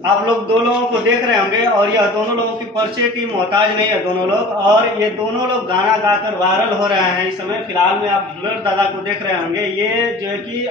आप लोग दो लोगों को देख रहे होंगे और यह दोनों लोगों की पर्चे की मोहताज नहीं है दोनों लोग। और ये दोनों लोग गाना गाकर वायरल हो रहे हैं इस समय। फ़िलहाल में आप झुलर दादा को देख रहे होंगे। ये जो है कि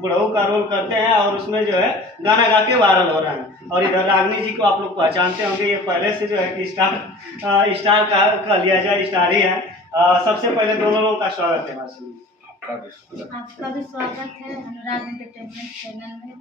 बुढ़ऊ का रोल करते हैं और उसमें जो है गाना गा के वायरल हो रहे हैं। और इधर रागनी जी को आप लोग पहचानते होंगे। ये पहले से जो है कि स्टार स्टार का, का लिया जाए स्टार ही है। आ, सबसे पहले दोनों लोगों का स्वागत है। आपका भी स्वागत। है। अनुराग एंटरटेनमेंट चैनल में।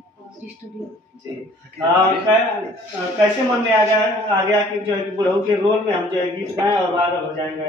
कैसे मन में आ गया आ गया कि जो है बुढ़ऊ के रोल में हम जो है गीत गाएँ और वायरल हो जाएँगे।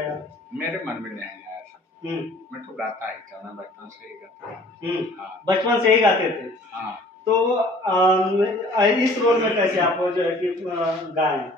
मेरे मन में नहीं आया ऐसा हम्म। मैं तो गाता ही था मैं बचपन से ही गाता था। हम्म। हाँ। बचपन से ही गाते थे? हाँ। तो आ, इस रोल में कैसे आप जो है कि गाएँ?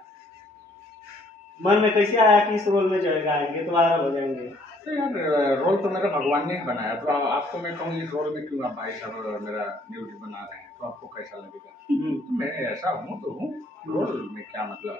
मन में कैसे आया कि इस रोल में जो है गाएँगे तो वायरल हो जाएँगे? तो यार रोल तो मेरा भगवान ने ही बनाया। तो आपको मैं कहूँ इस रोल में क्यों आप भाई साहब मेरा न्यूज़ बना रहे हैं? तो आपको कैसा लगेगा? हम्म, तो मैं ऐसा हूँ तो हूँ। रोल में क्या मतलब?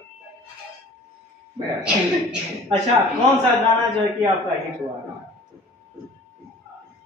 मैं। अच्छा कौन सा गाना जो है कि आपका हिट हुआ?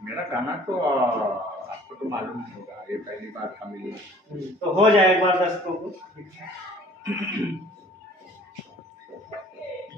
मेरा गाना तो आपको तो मालूम ही होगा ये पहली बार का मिली हम्म, तो हो जाए एक बार दर्शकों को।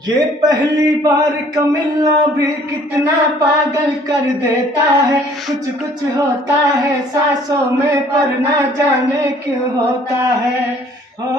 ये पहली बार का मिलना भी कितना पागल कर देता है। कुछ कुछ होता है, सांसों में पर ना जाने क्यों होता है। हो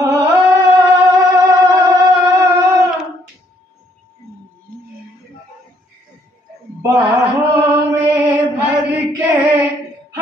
बाहों में भर के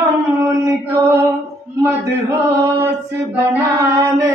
हम उनको मदहोश बनाने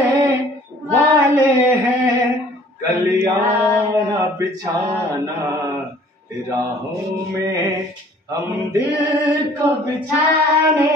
वाले बिछाना। राहों में हम दिल को बिछाने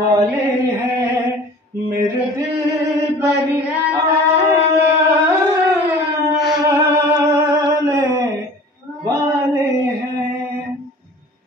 वाले हैं। मेरे दिल पर वाले हैं।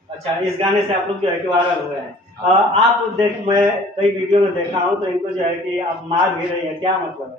अच्छा इस गाने से आप लोग जो है कि वायरल हुए हैं। आप देख, मैं कई वीडियो में देखा हूँ तो इनको जो है कि आप मार भी रही है, क्या मतलब है?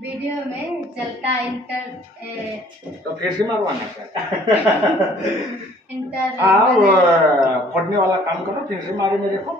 वीडियो में चलता इंटर ए, तो फिर से मारवाना इंटर हाँ वो फोड़ने वाला काम करो फिर से मारे मेरे को।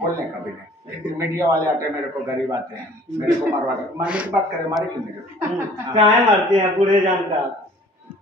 बोलने का भी नहीं। मीडिया वाले आते हैं मेरे को गरीब आते हैं। मेरे को मारवाते मारने की बात करे मारे क्यों मेरे को? हम्म, काहे मारते हैं? बूढ़े जान का।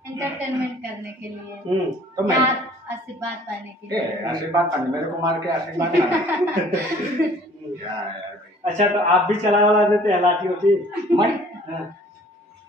एंटरटेनमेंट करने के लिए। हम्म, तो मैं आशीर्वाद पाने के लिए। आशीर्वाद पाने मेरे को मार के आशीर्वाद पाने। क्या यार भाई। अच्छा तो आप भी चला वाला देते हैं लाठी होती मैं? हाँ,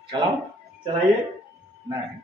चलाओ। चलाइए। नहीं।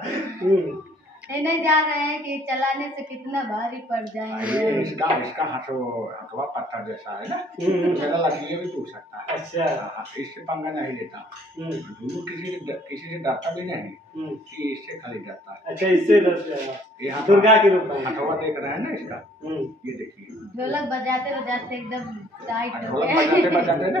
ये नहीं जा रहे हैं कि चलाने से कितना भारी पड़ जाएँगे इसका इसका हाथों हथवा पत्थर जैसा है ना। हम्म, मेरा भी टूट सकता है। अच्छा। हाँ, इससे पंगा नहीं लेता। हम्म, गुरु किसी से किसी से डरता भी नहीं हम्म, कि इससे खाली डरता है। अच्छा इससे डरते ये दुर्गा के रूप में। हथवा देख रहे हैं ना इसका। ये देखिए। ढोलक बजाते बजाते एकदम टाइट हो ढोलक बजाते बजाते ना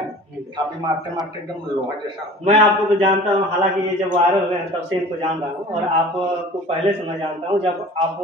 थापी मारते मारते एकदम लोहा जैसा मैं आपको तो जानता हूँ हालाँकि ये जब वायरल हुए हैं तब से इनको जान रहा हूँ। और आपको पहले से मैं जानता हूँ, जब आप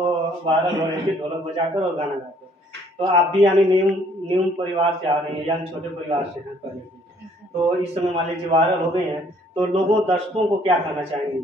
वायरल हो रहे थे ढोलक बजाकर और गाना गाकर तो आप भी यानी न्यू न्यू परिवार से आ रहे हैं, यानी छोटे परिवार से हैं। पहले तो इस समय मान लीजिए वायरल हो गए हैं तो लोगों, दर्शकों को क्या कहना चाहेंगे?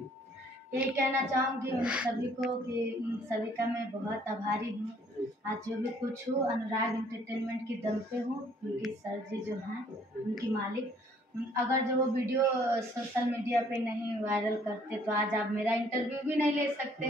यही कहना चाहूँगी उन सभी को कि उन सभी का मैं बहुत आभारी हूँ। आज जो भी कुछ हो, अनुराग एंटरटेनमेंट के दम पे हूँ। उनकी सर जी जो हैं, उनकी मालिक। अगर जो वो वीडियो सोशल मीडिया पे नहीं वायरल करते तो आज आप मेरा इंटरव्यू भी नहीं ले सकते।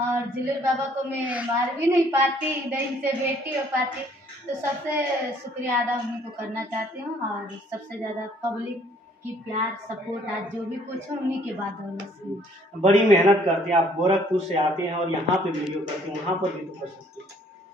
और जिलेर बाबा को मैं मार भी नहीं पाती नहीं इनसे भेंट ही हो पाती। तो सबसे शुक्रिया अदा उन्हीं को करना चाहती हूँ और सबसे ज़्यादा पब्लिक की प्यार सपोर्ट आज जो भी कुछ है उन्हीं के बाद होना बड़ी मेहनत करते हैं आप गोरखपुर से आते हैं और यहाँ पे वीडियो करते हैं वहाँ पर भी तो कर सकते हैं।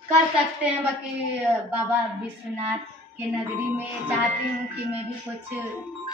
कर सकते हैं बाकी बाबा विश्वनाथ के नगरी में चाहती हूँ कि मैं भी कुछ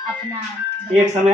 अपना एक समय